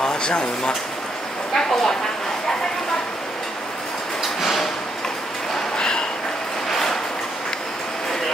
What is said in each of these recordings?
麻雀うまい。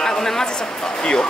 あごめん混ぜちゃったいいよ。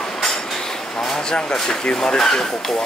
麻雀が激うまですよここは。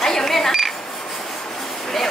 还有面呢？没有了。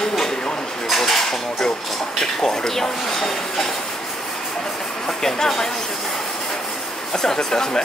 そうで45でこの量か結構あるな。さっき40が45。あっちのちょっと休め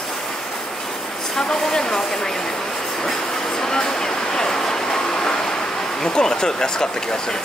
差が5元なわけないよね。差が5元。向こうのがちょっと安かった気がする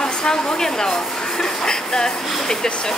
あ、差5元だわ。だ、いいでしょ。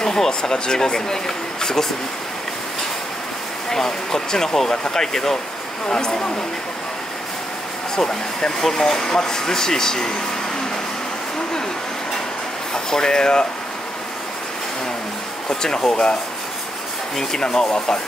この方は差が15元すごすぎまあこっちの方が高いけどまあ、お店だもんね、ここ。そうだね店舗もまず涼しいしうあこれはうんこっちの方が人気なのは分かる。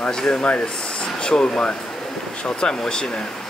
マジでうまい。です超うまい。小菜も美味しい。ね